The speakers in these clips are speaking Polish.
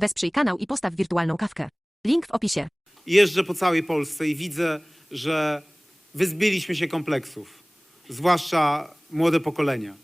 Wesprzyj kanał i postaw wirtualną kawkę. Link w opisie. jeżdżę po całej Polsce i widzę, że wyzbyliśmy się kompleksów, zwłaszcza młode pokolenia.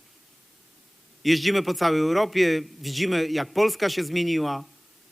Jeździmy po całej Europie, widzimy, jak Polska się zmieniła.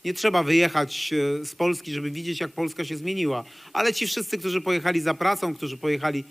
Nie trzeba wyjechać e, z Polski, żeby widzieć, jak Polska się zmieniła. Ale ci wszyscy, którzy pojechali za pracą, którzy pojechali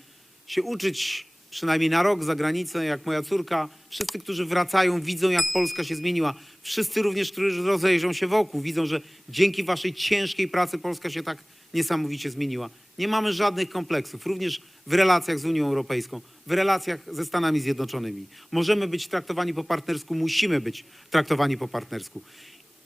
się uczyć przynajmniej na rok za granicę, jak moja córka, wszyscy, którzy wracają, widzą, jak Polska się zmieniła. Wszyscy również, którzy rozejrzą się wokół, widzą, że dzięki waszej ciężkiej pracy Polska się tak niesamowicie zmieniła. Nie mamy żadnych kompleksów, również w relacjach z Unią Europejską, w relacjach ze Stanami Zjednoczonymi. Możemy być traktowani po partnersku, musimy być traktowani po partnersku.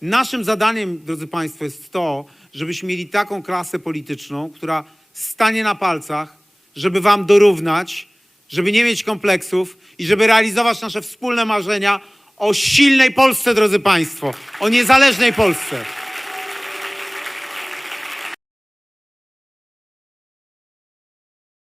Naszym zadaniem, drodzy Państwo, jest to, żebyśmy mieli taką klasę polityczną, która stanie na palcach, żeby Wam dorównać, żeby nie mieć kompleksów i żeby realizować nasze wspólne marzenia o silnej Polsce, drodzy Państwo, o niezależnej Polsce.